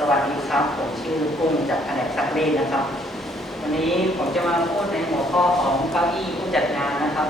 สวัสดีครับ ผมชื่อกุ้งจากแผนกซักรีดนะครับ วันนี้ผมจะมาพูดในหัวข้อของเก้าอี้ผู้จัดงานนะครับ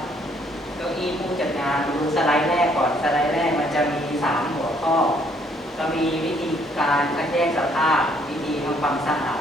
เก้าอี้ผู้จัดงานดูสไลด์แรกก่อนสไลด์แรกมันจะมีสามหัวข้อ ก็มีวิธีการคัดแยกสภาพ วิธีทำความสะอาด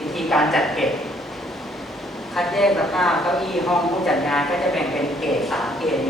วิธีการจัดเก็บ คัดแยกสภาพเก้าอี้ห้องผู้จัดงานก็จะแบ่งเป็นเกรดสามเกรด B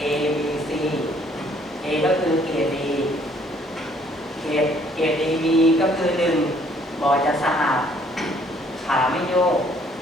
A B C A ก็คือเกรด D เกรดเกรด D B ก็คือหนึ่งบ่อจะสะอาด ขาไม่โยก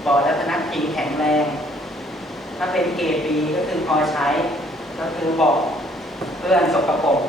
บ่อร์ดและพนักพิงแข็งแรง ถ้าเป็นเกรด B ก็คือพอใช้ ก็คือเบอเพื่อนสกปรก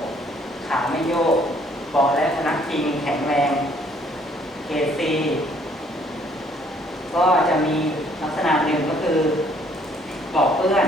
ขาไม่โยก บ่อและพนักพิงแข็งแรง เกรด C ก็จะมีลักษณะหนึ่งก็คือบ่อเพื่อน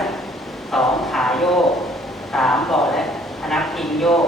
สองขาโยกสามบ่อและพนักพิงโยก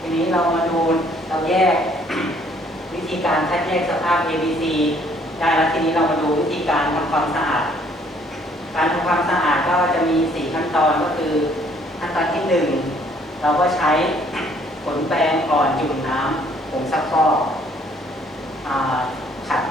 ทีนี้เรามาดู แยก วิธีการคัดแยกสภาพ A B C ได้แล้วทีนี้เรามาดูวิธีการทำความสะอาด การทำความสะอาดก็จะมีสี่ขั้นตอนก็คือขั้นตอนที่หนึ่งเราก็ใช้ขนแปรงก่อนจุ่มน้ำผงซักฟอกขัด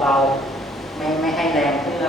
เบาๆไม่ไม่ให้แรงเพื่อ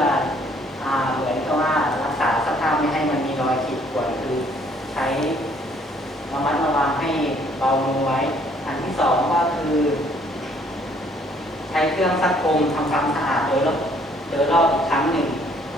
อเหมือนกับว่ารักษาสภาพไม่ให้มันมีรอยขีดข่วนคือใช้ระมัดระวังให้เบามือไว้ อันที่สองก็คือ ใช้เค รื่องซักโคมทำความสะอาดโดยรอบโดยรอบอีกครั้งหนึ่ง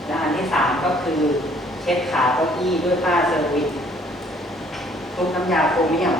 และอันที่สามก็คือเช็ดขาเก้าอี้ด้วยผ้าเซอร์วิสทุบน้ำยาโฟมเมียม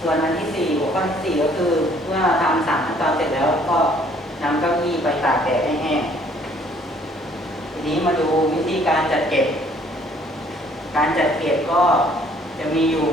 ส่วนอันที่สี่หัวข้อที่สี่ก็คือเมื่อทำสามขั้นตอนเสร็จแล้วก็นำเก้าอี้ไปตากแดดให้แห้งทีนี้มาดูวิธีการจัดเก็บ การจัดเก็บก็จะมีอยู่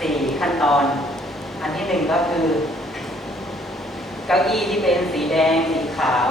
สี่ขั้นตอน อันที่หนึ่งก็คือ เก้าอี้ที่เป็นสีแดงสีขาว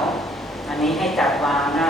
อันนี้ให้จัดวางหน้า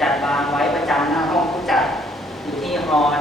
จัดวางไว้ประจำหน้าห้องผู้จัดอยู่ที่ฮอน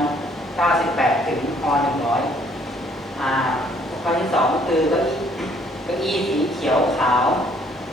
98 ถึงฮอน100อ่าข้อที่สองก็คือเก้าอี้เก้าอี้สีเขียวขาว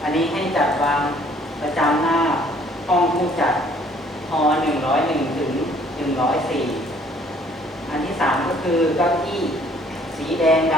อันนี้ให้จัดวางประจำหน้าห้องผู้จัดฮอ101 ถึง 104 อันที่สามก็คือเก้าอี้สีแดงด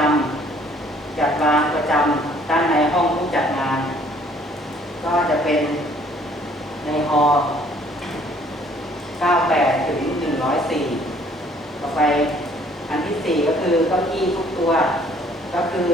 ำจัดวางประจำ ด้านในห้องผู้จัดงาน ก็จะเป็นในฮอ98 ถึง 104 ต่อไปอันที่สี่ก็คือเก้าอี้ทุกตัว ก็คือ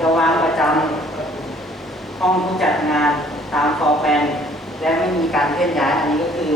จะวางประจำห้องผู้จัดงานตามฟอร์แปนและไม่มีการเคลื่อนย้าย อันนี้ก็คือ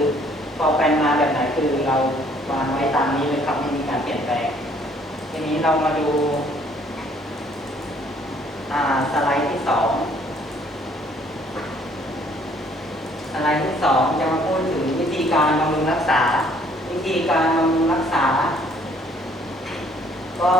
ฟอร์แปนมาแบบไหนคือเราวางไว้ตามนี้เลยครับไม่มีการเปลี่ยนแปลงทีนี้เรามาดู สไลด์ที่สองสไลด์ที่สองจะมาพูดถึงวิธีการบำรุงรักษา วิธีการบำรุงรักษา ก็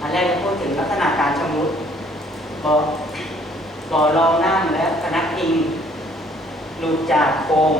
อันแรกจะพูดถึงลักษณะการชำรุดบ่อบ่อรองนั่งและพนักพิงหลุดจากโคม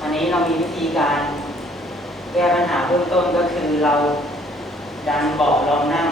อันนี้เรามีวิธีการแก้ปัญหาเบื้องต้นก็คือเราดันเบาะรองนั่ง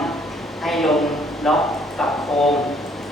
ให้ลงล็อกกับโคม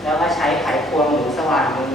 แล้วก็ใช้ไขควงหรือสว่านมือ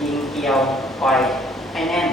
ยิงเกลียวปล่อยให้แน่น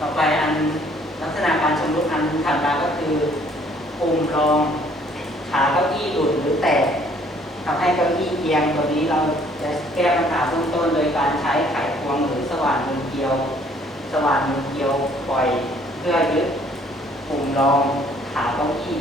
ต่อไปอัน ลักษณะการชำรุดอันถัดมาก็คือปุ่มรองขาเก้าอี้หลุดหรือแตกทำให้เก้าอี้เอียงตัวนี้เราจะแก้ปัญหาเบื้องต้นโดยการใช้ไขควงหรือสว่านมือเกลียว สว่านมือเกลียวปล่อยเพื่อยึดปุ่มรองขาเก้าอี้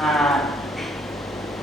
อ่า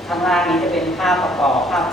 ข้างล่างนี้จะเป็นภาพประกอบภาพ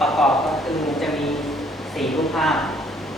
ประกอบก็คือมันจะมีสี่รูปภาพ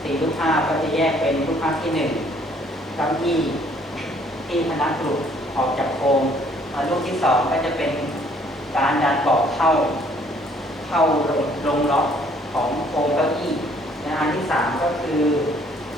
สี่รูปภาพก็จะแยกเป็นรูปภาพที่หนึ่งเก้าอี้ ที่พนักหลุดออกจากโครงรูปที่สองก็จะเป็นการดันเบาะเข้า เข้าลงลงล็อกของโครงเก้าอี้และอันที่สามก็คือ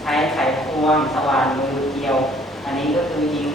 ใช้ไขควงสว่านมือเกลียว อันนี้ก็คือยิง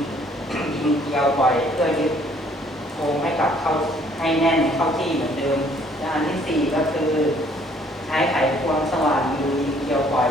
ยิงเกลียวปล่อยเพื่อยึดโครงให้กลับเข้าให้แน่นเข้าที่เหมือนเดิมและอันที่สี่ก็คือใช้ไขควงสว่านมือยิงเกลียวปล่อย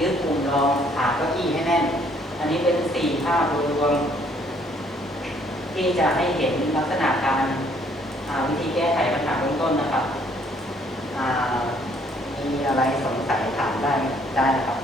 ยึดปุ่มรองขาเก้าอี้ให้แน่น อันนี้เป็นสี่ภาพรวมที่จะให้เห็นลักษณะการวิธีแก้ไขปัญหาเบื้องต้นนะครับมีอะไรสงสัยถามได้ได้นะครับ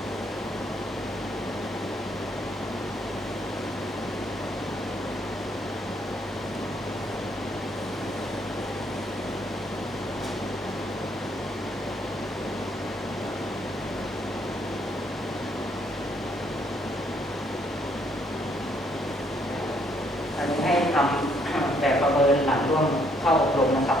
ทำแบบประเมินหลังร่วมเข้าอบรมนะครับ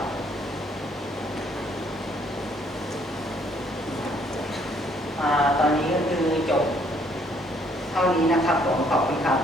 อตอนนี้ก็คือจบเท่านี้นะครับผมขอบคุณครับ